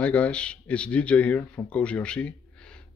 Hi guys, it's DJ here from Cozy RC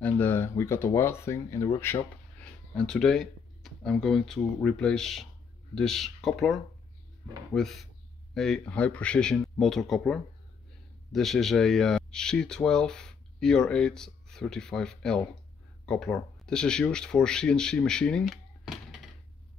and uh, we got the wild thing in the workshop and today I'm going to replace this coupler with a high precision motor coupler. This is a uh, C12 ER8 35L coupler. This is used for CNC machining.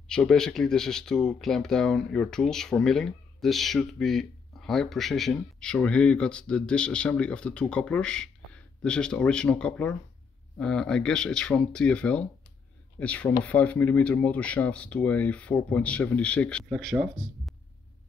So basically this is to clamp down your tools for milling. This should be high precision. So here you got the disassembly of the two couplers. This is the original coupler. Uh, I guess it's from TFL. It's from a 5mm motor shaft to a 4.76 flex shaft.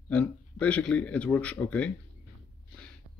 And basically it works okay.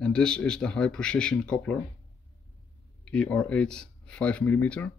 And this is the high precision coupler. ER8 5mm.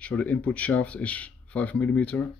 So the input shaft is 5mm.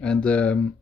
And um,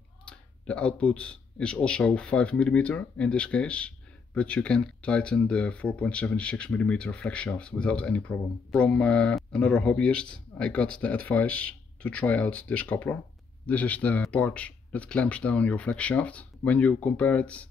the output is also 5 mm in this case, but you can tighten the 4.76 mm flex shaft without any problem. From uh, another hobbyist, I got the advice to try out this coupler. This is the part that clamps down your flex shaft. When you compare it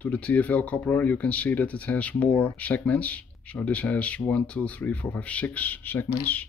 to the TFL coupler, you can see that it has more segments. So this has 1, 2, 3, 4, 5, 6 segments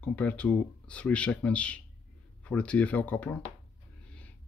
compared to 3 segments for the TFL coupler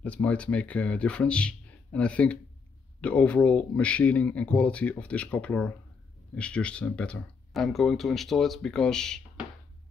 that might make a difference. And I think the overall machining and quality of this coupler is just uh, better. I'm going to install it because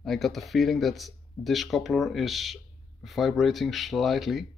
I got the feeling that this coupler is vibrating slightly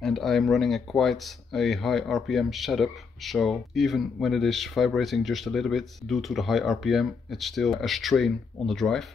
and I'm running a quite a high RPM setup. So even when it is vibrating just a little bit due to the high RPM it's still a strain on the drive.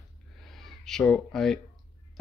So I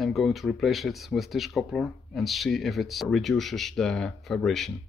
I'm going to replace it with this coupler and see if it reduces the vibration.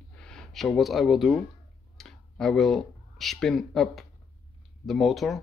So what I will do, I will spin up the motor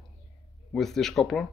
with this coupler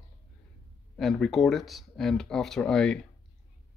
and record it and after I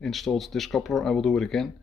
installed this coupler I will do it again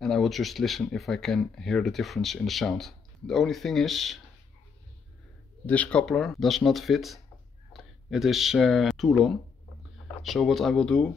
and I will just listen if I can hear the difference in the sound. The only thing is this coupler does not fit, it is uh, too long. So what I will do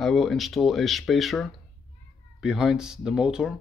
I will install a spacer behind the motor.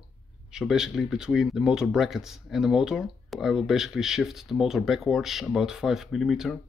So basically between the motor bracket and the motor. I will basically shift the motor backwards about 5 millimeter,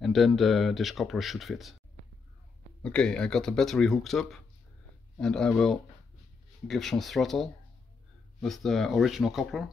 and then the, this coupler should fit. Okay, I got the battery hooked up and I will give some throttle with the original coupler.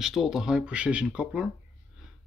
Installed a high precision coupler.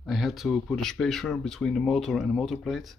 I had to put a spacer between the motor and the motor plate.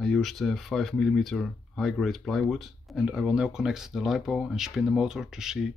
I used a 5mm high grade plywood and I will now connect the LiPo and spin the motor to see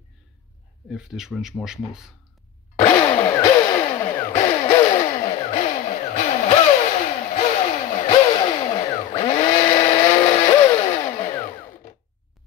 if this runs more smooth.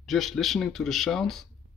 Just listening to the sound,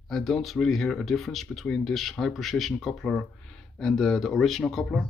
I don't really hear a difference between this high precision coupler and the, the original coupler.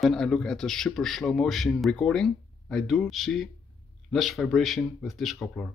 When I look at the super slow motion recording, I do see less vibration with this coupler.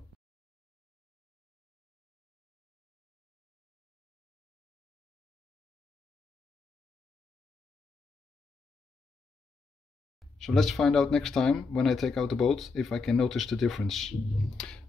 So let's find out next time when I take out the bolt if I can notice the difference.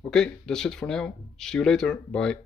Okay, that's it for now. See you later. Bye.